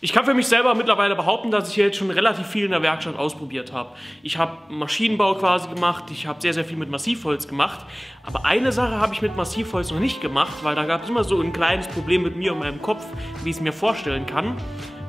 Ich kann für mich selber mittlerweile behaupten, dass ich jetzt schon relativ viel in der Werkstatt ausprobiert habe. Ich habe Maschinenbau quasi gemacht, ich habe sehr, sehr viel mit Massivholz gemacht. Aber eine Sache habe ich mit Massivholz noch nicht gemacht, weil da gab es immer so ein kleines Problem mit mir und meinem Kopf, wie ich es mir vorstellen kann.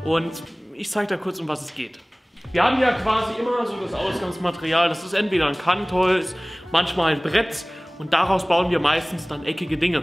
Und ich zeige da kurz, um was es geht. Wir haben ja quasi immer so das Ausgangsmaterial, das ist entweder ein Kantholz, manchmal ein Brett und daraus bauen wir meistens dann eckige Dinge.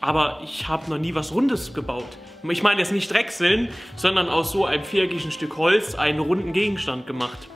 Aber ich habe noch nie was Rundes gebaut. Ich meine jetzt nicht Drechseln, sondern aus so einem viereckigen Stück Holz einen runden Gegenstand gemacht.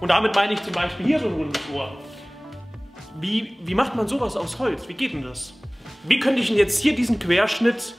Und damit meine ich zum Beispiel hier so ein rundes Ohr. Wie, wie macht man sowas aus Holz? Wie geht denn das? Wie könnte ich denn jetzt hier diesen Querschnitt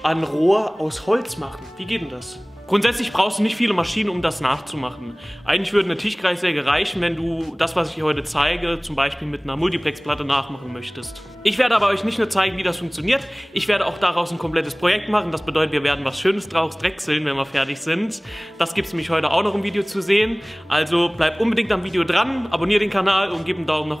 an Rohr aus Holz machen? Wie geht denn das? Grundsätzlich brauchst du nicht viele Maschinen, um das nachzumachen. Eigentlich würde eine Tischkreissäge reichen, wenn du das, was ich hier heute zeige, zum Beispiel mit einer Multiplexplatte nachmachen möchtest. Ich werde aber euch nicht nur zeigen, wie das funktioniert, ich werde auch daraus ein komplettes Projekt machen. Das bedeutet, wir werden was Schönes draus drechseln, wenn wir fertig sind. Das gibt es nämlich heute auch noch im Video zu sehen. Also bleib unbedingt am Video dran, abonniere den Kanal und gib einen Daumen nach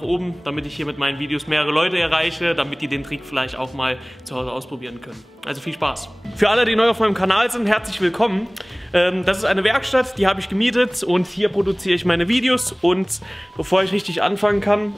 oben, damit ich hier mit meinen Videos mehrere Leute erreiche, damit die den Trick vielleicht auch mal zu Hause ausprobieren können. Also viel Spaß. Für alle, die neu auf meinem Kanal sind, herzlich willkommen. Ähm, das ist eine Werkstatt, die habe ich gemietet und hier produziere ich meine Videos. Und bevor ich richtig anfangen kann,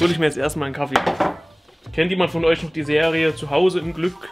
hole ich mir jetzt erstmal einen Kaffee. Kennt jemand von euch noch die Serie Zuhause im Glück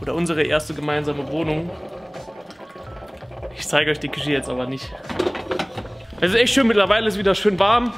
oder unsere erste gemeinsame Wohnung? Ich zeige euch die Küche jetzt aber nicht. Es ist echt schön, mittlerweile ist wieder schön warm.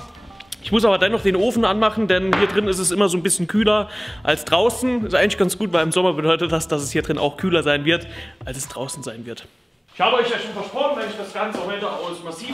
Ich muss aber dennoch den Ofen anmachen, denn hier drin ist es immer so ein bisschen kühler als draußen. Ist eigentlich ganz gut, weil im Sommer bedeutet das, dass es hier drin auch kühler sein wird, als es draußen sein wird. Ich habe euch ja schon versprochen, wenn ich das Ganze heute aus Massiv...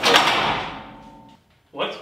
What?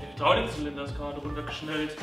Der Hydraulikzylinder ist gerade runtergeschnellt.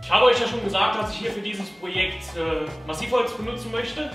Ich habe euch ja schon gesagt, dass ich hier für dieses Projekt äh, Massivholz benutzen möchte.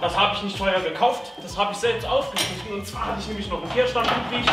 Das habe ich nicht teuer gekauft, das habe ich selbst aufgeschnitten. Und zwar hatte ich nämlich noch einen Kehrstand übrig,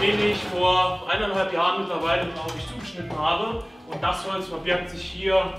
den ich vor eineinhalb Jahren mittlerweile, glaube ich, zugeschnitten habe. Und das Holz verbirgt sich hier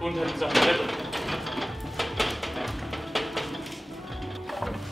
unter dieser Palette.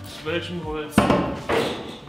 Aus welchem Holz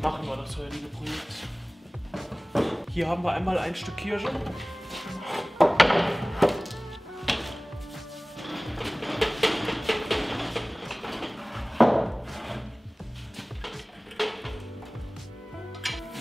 machen wir das heutige Projekt? Hier haben wir einmal ein Stück Kirsche.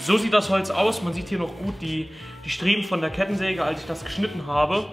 So sieht das Holz aus. Man sieht hier noch gut die, die Striemen von der Kettensäge, als ich das geschnitten habe.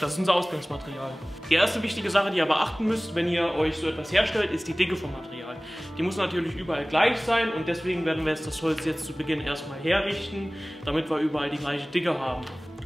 Das ist unser Ausgangsmaterial. Die erste wichtige Sache, die ihr beachten müsst, wenn ihr euch so etwas herstellt, ist die Dicke vom Material. Die muss natürlich überall gleich sein und deswegen werden wir jetzt das Holz jetzt zu Beginn erstmal herrichten, damit wir überall die gleiche Dicke haben.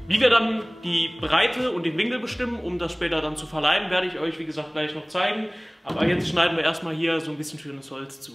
Wie wir dann die Breite und den Winkel bestimmen, um das später dann zu verleihen, werde ich euch wie gesagt gleich noch zeigen. Aber jetzt schneiden wir erstmal hier so ein bisschen schönes Holz zu.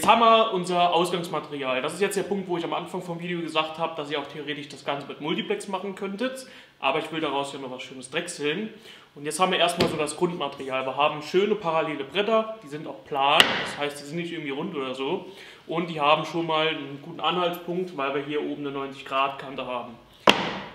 Jetzt haben wir unser Ausgangsmaterial. Das ist jetzt der Punkt, wo ich am Anfang vom Video gesagt habe, dass ihr auch theoretisch das Ganze mit Multiplex machen könntet. Aber ich will daraus ja noch was Schönes drechseln. Und jetzt haben wir erstmal so das Grundmaterial. Wir haben schöne parallele Bretter, die sind auch plan, das heißt, die sind nicht irgendwie rund oder so. Und die haben schon mal einen guten Anhaltspunkt, weil wir hier oben eine 90 Grad Kante haben.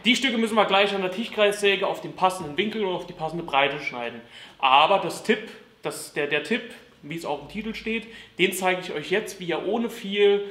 Die Stücke müssen wir gleich an der Tischkreissäge auf den passenden Winkel und auf die passende Breite schneiden. Aber das Tipp, das, der, der Tipp, wie es auch im Titel steht, den zeige ich euch jetzt, wie ihr ohne viel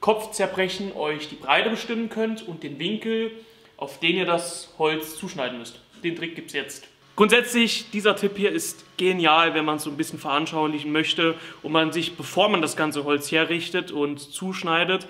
Kopfzerbrechen euch die Breite bestimmen könnt und den Winkel, auf den ihr das Holz zuschneiden müsst. Den Trick gibt es jetzt. Grundsätzlich, dieser Tipp hier ist genial, wenn man es so ein bisschen veranschaulichen möchte und man sich, bevor man das ganze Holz herrichtet und zuschneidet,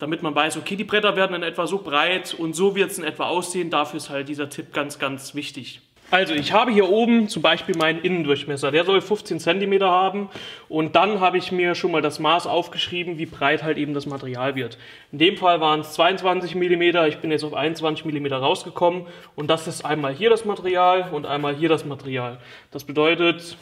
damit man weiß, okay, die Bretter werden in etwa so breit und so wird es in etwa aussehen. Dafür ist halt dieser Tipp ganz, ganz wichtig. Also ich habe hier oben zum Beispiel meinen Innendurchmesser, der soll 15 cm haben und dann habe ich mir schon mal das Maß aufgeschrieben, wie breit halt eben das Material wird. In dem Fall waren es 22 mm, ich bin jetzt auf 21 mm rausgekommen und das ist einmal hier das Material und einmal hier das Material. Das bedeutet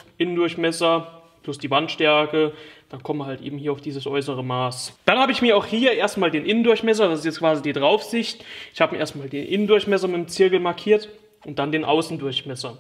Innendurchmesser plus die Wandstärke, dann kommen wir halt eben hier auf dieses äußere Maß. Dann habe ich mir auch hier erstmal den Innendurchmesser, das ist jetzt quasi die Draufsicht, ich habe mir erstmal den Innendurchmesser mit dem Zirkel markiert und dann den Außendurchmesser.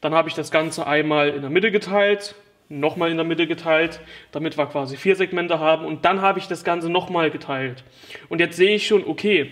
Dann habe ich das Ganze einmal in der Mitte geteilt, nochmal in der Mitte geteilt, damit wir quasi vier Segmente haben. Und dann habe ich das Ganze nochmal geteilt. Und jetzt sehe ich schon, okay,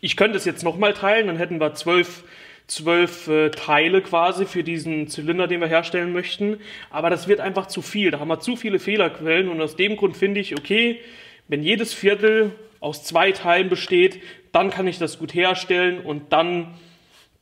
ich könnte es jetzt nochmal teilen, dann hätten wir zwölf, zwölf äh, Teile quasi für diesen Zylinder, den wir herstellen möchten, aber das wird einfach zu viel, da haben wir zu viele Fehlerquellen. Und aus dem Grund finde ich, okay, wenn jedes Viertel aus zwei Teilen besteht, dann kann ich das gut herstellen. Und dann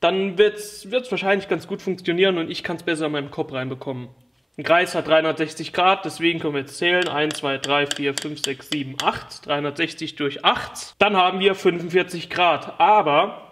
dann wird es wahrscheinlich ganz gut funktionieren und ich kann es besser in meinem Kopf reinbekommen. Ein Kreis hat 360 Grad, deswegen können wir jetzt zählen. 1, 2, 3, 4, 5, 6, 7, 8. 360 durch 8. Dann haben wir 45 Grad. Aber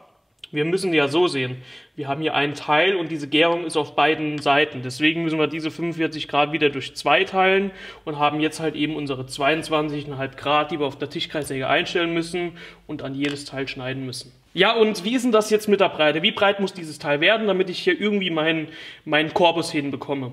wir müssen ja so sehen. Wir haben hier einen Teil und diese Gärung ist auf beiden Seiten. Deswegen müssen wir diese 45 Grad wieder durch 2 teilen und haben jetzt halt eben unsere 22,5 Grad, die wir auf der Tischkreissäge einstellen müssen und an jedes Teil schneiden müssen. Ja, und wie ist denn das jetzt mit der Breite? Wie breit muss dieses Teil werden, damit ich hier irgendwie meinen, meinen Korpus hinbekomme?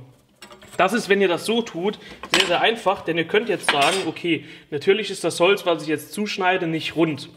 Das ist, wenn ihr das so tut, sehr, sehr einfach, denn ihr könnt jetzt sagen, okay, natürlich ist das Holz, was ich jetzt zuschneide, nicht rund.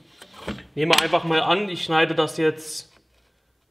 Nehmen wir einfach mal an, ich schneide das jetzt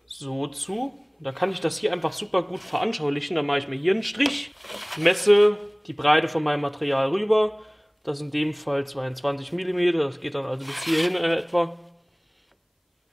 so zu. Da kann ich das hier einfach super gut veranschaulichen. Da mache ich mir hier einen Strich, messe die Breite von meinem Material rüber. Das ist in dem Fall 22 mm, das geht dann also bis hierhin in etwa.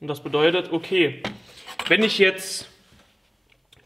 Und das bedeutet, okay, wenn ich jetzt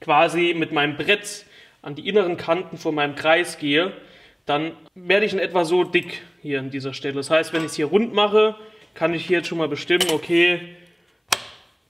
quasi mit meinem Brett an die inneren Kanten von meinem Kreis gehe, dann werde ich in etwa so dick hier an dieser Stelle. Das heißt, wenn ich es hier rund mache, kann ich hier jetzt schon mal bestimmen, okay,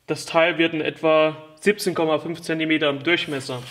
das Teil wird in etwa 17,5 cm im Durchmesser.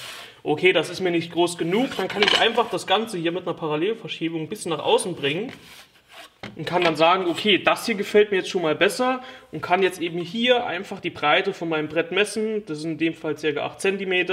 Okay, das ist mir nicht groß genug, dann kann ich einfach das Ganze hier mit einer Parallelverschiebung ein bisschen nach außen bringen und kann dann sagen, okay, das hier gefällt mir jetzt schon mal besser und kann jetzt eben hier einfach die Breite von meinem Brett messen. Das sind in dem Fall ca. 8 cm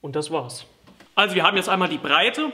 und das war's. Also wir haben jetzt einmal die Breite.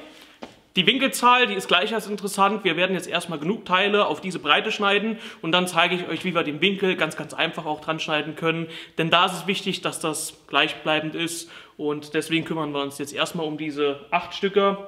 Die Winkelzahl, die ist gleich als interessant. Wir werden jetzt erstmal genug Teile auf diese Breite schneiden und dann zeige ich euch, wie wir den Winkel ganz, ganz einfach auch dran schneiden können. Denn da ist es wichtig, dass das gleichbleibend ist und deswegen kümmern wir uns jetzt erstmal um diese 8 Stücke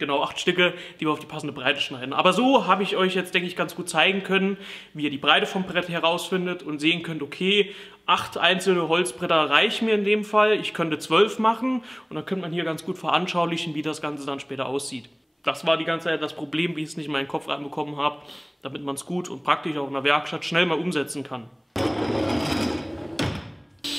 genau acht Stücke, die wir auf die passende Breite schneiden. Aber so habe ich euch jetzt, denke ich, ganz gut zeigen können, wie ihr die Breite vom Brett herausfindet und sehen könnt, okay, acht einzelne Holzbretter reichen mir in dem Fall. Ich könnte zwölf machen und dann könnte man hier ganz gut veranschaulichen, wie das Ganze dann später aussieht. Das war die ganze Zeit das Problem, wie ich es nicht in meinen Kopf reinbekommen habe, damit man es gut und praktisch auch in der Werkstatt schnell mal umsetzen kann.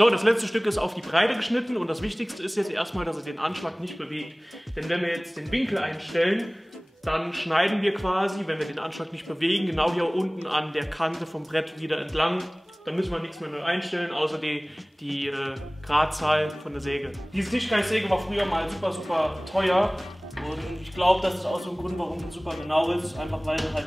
So, das letzte Stück ist auf die Breite geschnitten und das Wichtigste ist jetzt erstmal, dass es den Anschlag nicht bewegt. Denn wenn wir jetzt den Winkel einstellen, dann schneiden wir quasi, wenn wir den Anschlag nicht bewegen, genau hier unten an der Kante vom Brett wieder entlang. Dann müssen wir nichts mehr neu einstellen, außer die, die äh, Gradzahl von der Säge. Diese Tischkreissäge war früher mal super, super teuer. Und ich glaube, das ist auch so ein Grund, warum es super genau ist. Einfach weil es halt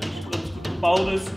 nicht ganz gut gebaut ist.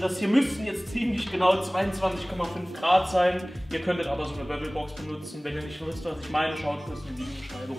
Das hier müssten jetzt ziemlich genau 22,5 Grad sein. Ihr könntet aber so eine Bubblebox benutzen. Wenn ihr nicht wisst, was ich meine, schaut kurz in die Videobeschreibung.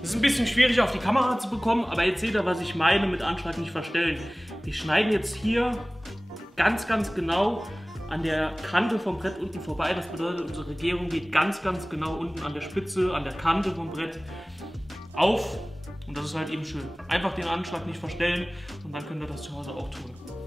Das ist ein bisschen schwierig auf die Kamera zu bekommen, aber jetzt seht ihr, was ich meine mit Anschlag nicht verstellen. Wir schneiden jetzt hier ganz, ganz genau an der Kante vom Brett unten vorbei. Das bedeutet, unsere Regierung geht ganz, ganz genau unten an der Spitze, an der Kante vom Brett auf. Und das ist halt eben schön. Einfach den Anschlag nicht verstellen und dann könnt ihr das zu Hause auch tun.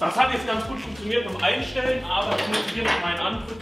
Das hat jetzt ganz gut funktioniert beim Einstellen, aber ich nutze hier noch mein Andrück,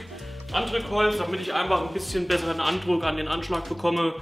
Andrückholz, damit ich einfach ein bisschen besseren Andruck an den Anschlag bekomme.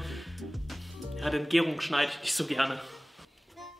Ja, denn Gärung schneide ich nicht so gerne.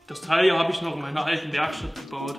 Das Teil hier habe ich noch in meiner alten Werkstatt gebaut.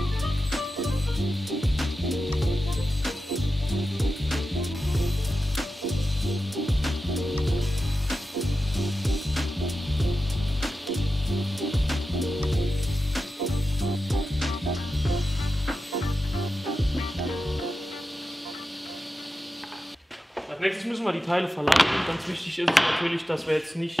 Müssen wir die Teile verleihen. Ganz wichtig ist natürlich, dass wir jetzt nicht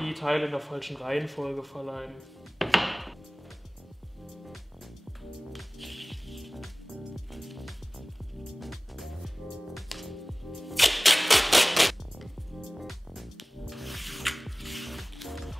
die Teile in der falschen Reihenfolge verleihen.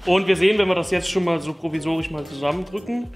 Und wir sehen, wenn wir das jetzt schon mal so provisorisch mal zusammendrücken,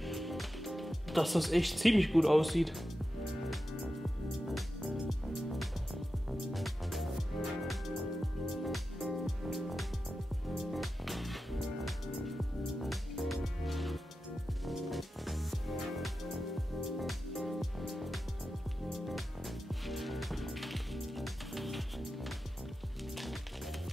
dass das echt ziemlich gut aussieht.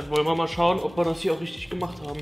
Dann wollen wir mal schauen, ob wir das hier auch richtig gemacht haben.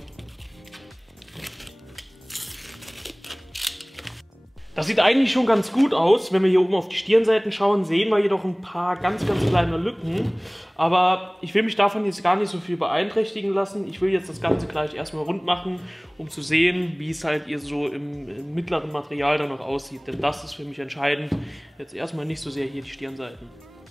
Das sieht eigentlich schon ganz gut aus. Wenn wir hier oben auf die Stirnseiten schauen, sehen wir jedoch ein paar ganz, ganz kleine Lücken. Aber ich will mich davon jetzt gar nicht so viel beeinträchtigen lassen. Ich will jetzt das Ganze gleich erstmal rund machen, um zu sehen, wie es halt ihr so im, im mittleren Material dann noch aussieht. Denn das ist für mich entscheidend. Jetzt erstmal nicht so sehr hier die Stirnseiten.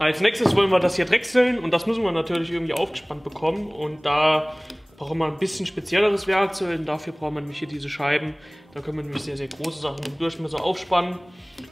Als nächstes wollen wir das hier drechseln und das müssen wir natürlich irgendwie aufgespannt bekommen. Und da brauchen wir ein bisschen spezielleres Werkzeug und dafür brauchen wir nämlich hier diese Scheiben. Da können wir nämlich sehr, sehr große Sachen im Durchmesser aufspannen.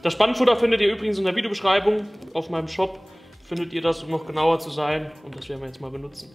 Das Spannfutter findet ihr übrigens in der Videobeschreibung auf meinem Shop. Findet ihr das, um noch genauer zu sein und das werden wir jetzt mal benutzen.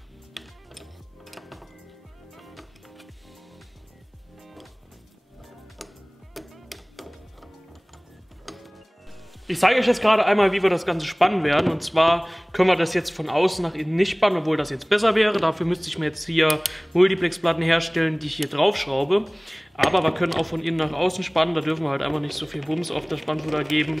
Ich zeige euch jetzt gerade einmal, wie wir das Ganze spannen werden. Und zwar können wir das jetzt von außen nach innen nicht spannen, obwohl das jetzt besser wäre. Dafür müsste ich mir jetzt hier Multiplexplatten herstellen, die ich hier drauf schraube. Aber wir können auch von innen nach außen spannen. Da dürfen wir halt einfach nicht so viel Wumms auf das Spannfutter geben,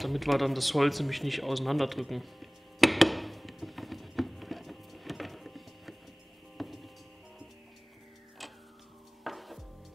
damit wir dann das Holz nämlich nicht auseinanderdrücken.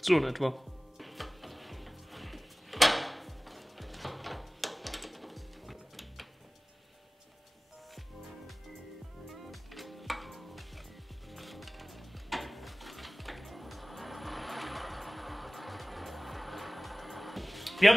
So in etwa.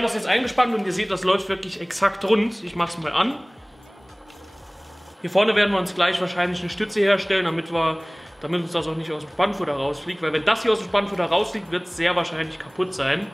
Haben das jetzt eingespannt und ihr seht, das läuft wirklich exakt rund. Ich mache es mal an. Hier vorne werden wir uns gleich wahrscheinlich eine Stütze herstellen, damit, wir, damit uns das auch nicht aus dem Spannfutter rausfliegt. Weil wenn das hier aus dem Spannfutter rausfliegt, wird es sehr wahrscheinlich kaputt sein.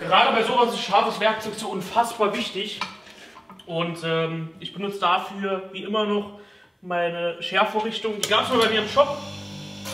Gerade bei sowas ist scharfes Werkzeug so unfassbar wichtig. Und ähm, ich benutze dafür wie immer noch meine Schärfvorrichtung. Die gab es mal bei mir im Shop.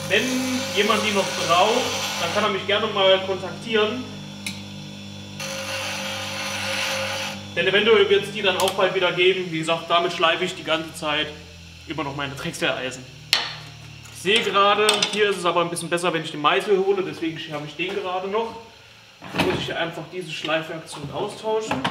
Wenn jemand die noch braucht, dann kann er mich gerne mal kontaktieren. Denn eventuell wird es die dann auch bald wieder geben. Wie gesagt, damit schleife ich die ganze Zeit immer noch meine Drechseleisen. Ich sehe gerade, hier ist es aber ein bisschen besser, wenn ich den Meißel hole, deswegen schärfe ich den gerade noch. Dann muss ich einfach diese Schleifwerkzeug austauschen.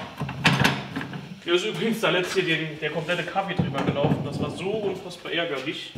Hier ist übrigens da letzte den, der komplette Kaffee drüber gelaufen. Das war so unfassbar ärgerlich.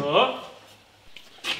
So.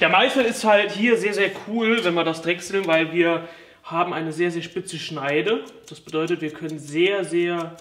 Der Meißel ist halt hier sehr, sehr cool, wenn wir das drechseln, weil wir haben eine sehr, sehr spitze Schneide. Das bedeutet, wir können sehr, sehr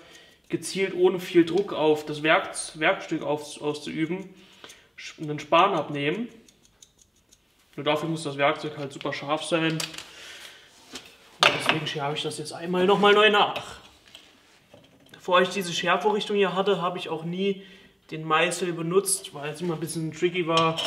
gezielt, ohne viel Druck auf das Werk, Werkstück aus, auszuüben, einen Span abnehmen. Nur dafür muss das Werkzeug halt super scharf sein. Deswegen schärfe ich das jetzt einmal nochmal neu nach. Bevor ich diese Schärfvorrichtung hier hatte, habe ich auch nie den Meißel benutzt, weil es immer ein bisschen tricky war,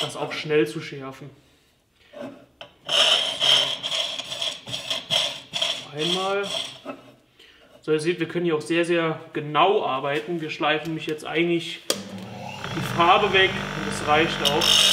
das auch schnell zu schärfen. Einmal. So, ihr seht, wir können hier auch sehr, sehr genau arbeiten. Wir schleifen mich jetzt eigentlich die Farbe weg und es reicht auch.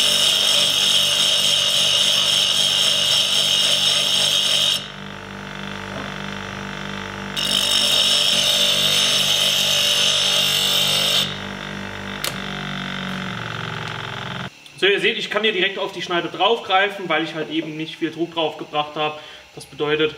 So, ihr seht, ich kann hier direkt auf die Schneide draufgreifen, weil ich halt eben nicht viel Druck drauf gebracht habe. Das bedeutet,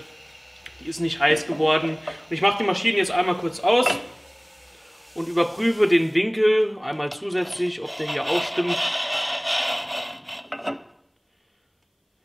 die ist nicht heiß geworden. Und ich mache die Maschine jetzt einmal kurz aus und überprüfe den Winkel einmal zusätzlich, ob der hier auch stimmt.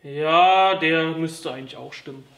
Ja, der müsste eigentlich auch stimmen.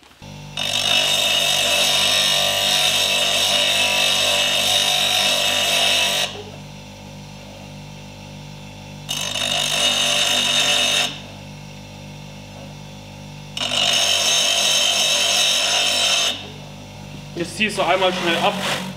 Das ziehst du einmal schnell ab,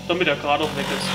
damit er gerade auch weg ist.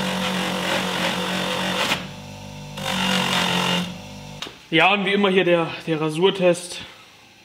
Ja, und wie immer hier der, der Rasurtest.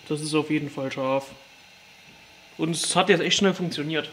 Das ist auf jeden Fall scharf. Und es hat jetzt echt schnell funktioniert.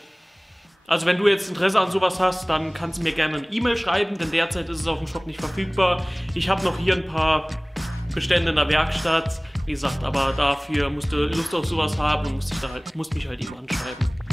Also wenn du jetzt Interesse an sowas hast, dann kannst du mir gerne eine E-Mail schreiben, denn derzeit ist es auf dem Shop nicht verfügbar. Ich habe noch hier ein paar Bestände in der Werkstatt. Wie gesagt, aber dafür musst du Lust auf sowas haben und musst, dich da halt, musst mich halt eben anschreiben.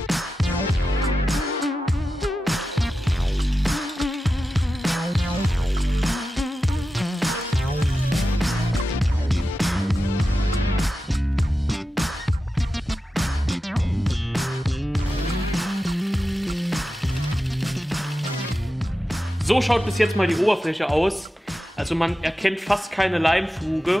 So schaut bis jetzt mal die Oberfläche aus. Also man erkennt fast keine Leimfuge.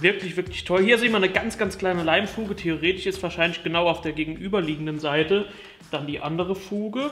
Wirklich, wirklich toll. Hier sehen wir eine ganz, ganz kleine Leimfuge. Theoretisch ist wahrscheinlich genau auf der gegenüberliegenden Seite. Dann die andere Fuge.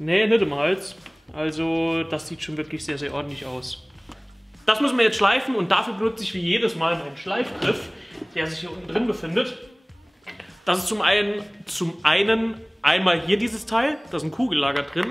Nee, nicht Hals. Also das sieht schon wirklich sehr, sehr ordentlich aus. Das müssen wir jetzt schleifen und dafür benutze ich wie jedes Mal meinen Schleifgriff, der sich hier unten drin befindet. Das ist zum einen, zum einen einmal hier dieses Teil, da ist ein Kugellager drin.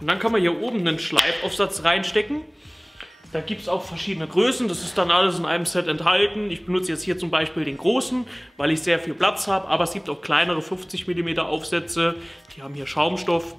Und dann kann man hier oben einen Schleifaufsatz reinstecken. Da gibt es auch verschiedene Größen, das ist dann alles in einem Set enthalten. Ich benutze jetzt hier zum Beispiel den großen, weil ich sehr viel Platz habe, aber es gibt auch kleinere 50 mm Aufsätze, die haben hier Schaumstoff,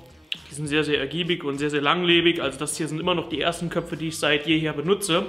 die sind sehr, sehr ergiebig und sehr, sehr langlebig. Also das hier sind immer noch die ersten Köpfe, die ich seit jeher benutze.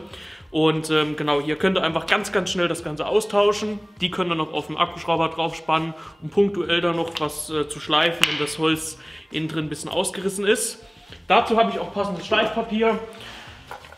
Und ähm, genau, hier könnt ihr einfach ganz, ganz schnell das Ganze austauschen. Die können dann noch auf den Akkuschrauber drauf spannen, um punktuell dann noch was äh, zu schleifen und das Holz innen drin ein bisschen ausgerissen ist. Dazu habe ich auch passendes Schleifpapier.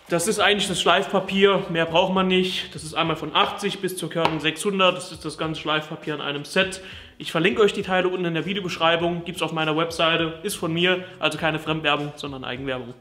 Das ist eigentlich das Schleifpapier, mehr braucht man nicht. Das ist einmal von 80 bis zur Körnung 600. Das ist das ganze Schleifpapier in einem Set. Ich verlinke euch die Teile unten in der Videobeschreibung. Gibt es auf meiner Webseite. Ist von mir, also keine Fremdwerbung, sondern Eigenwerbung.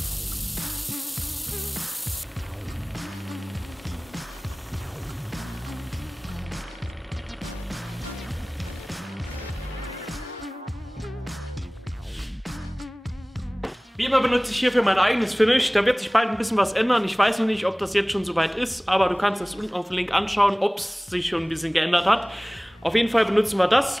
Ich hierfür mein eigenes Finish. Da wird sich bald ein bisschen was ändern. Ich weiß noch nicht, ob das jetzt schon soweit ist, aber du kannst das unten auf dem Link anschauen, ob es sich schon ein bisschen geändert hat. Auf jeden Fall benutzen wir das.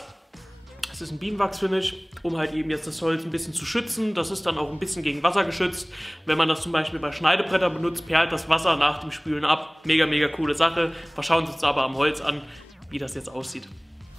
Das ist ein Bienenwachs-Finish, um halt eben jetzt das Holz ein bisschen zu schützen. Das ist dann auch ein bisschen gegen Wasser geschützt. Wenn man das zum Beispiel bei Schneidebrettern benutzt, perlt das Wasser nach dem Spülen ab. Mega, mega coole Sache. Wir schauen uns jetzt aber am Holz an, wie das jetzt aussieht.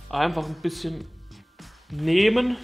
Einfach ein bisschen nehmen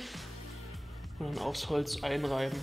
und dann aufs Holz einreiben.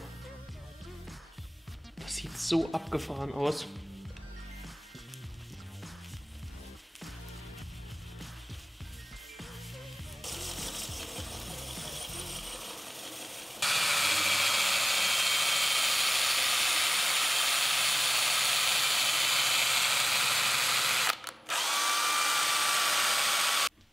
Das sieht so abgefahren aus.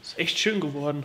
Ist echt schön geworden.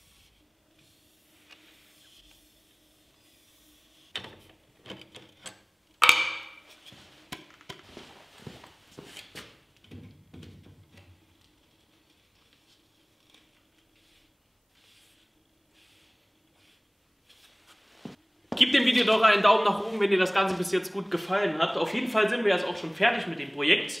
Gebt dem Video doch einen Daumen nach oben, wenn dir das Ganze bis jetzt gut gefallen hat. Auf jeden Fall sind wir jetzt auch schon fertig mit dem Projekt.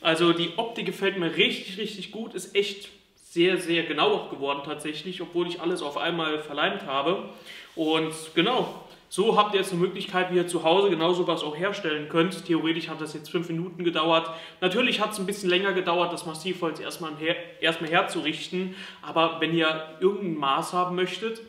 Also die Optik gefällt mir richtig, richtig gut. Ist echt sehr, sehr genau auch geworden tatsächlich, obwohl ich alles auf einmal verleimt habe. Und genau, so habt ihr jetzt eine Möglichkeit, wie ihr zu Hause genauso was auch herstellen könnt. Theoretisch hat das jetzt fünf Minuten gedauert. Natürlich hat es ein bisschen länger gedauert, das Massivholz erstmal, her, erstmal herzurichten. Aber wenn ihr irgendein Maß haben möchtet,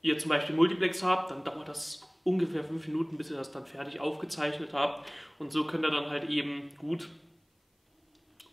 ihr zum Beispiel Multiplex habt, dann dauert das ungefähr fünf Minuten, bis ihr das dann fertig aufgezeichnet habt. Und so könnt ihr dann halt eben gut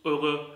eure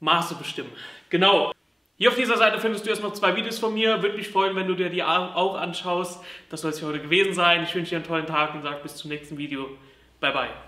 Maße bestimmen. Genau. Hier auf dieser Seite findest du erstmal zwei Videos von mir. Würde mich freuen, wenn du dir die auch anschaust. Das soll es für heute gewesen sein. Ich wünsche dir einen tollen Tag und sage bis zum nächsten Video. Bye bye.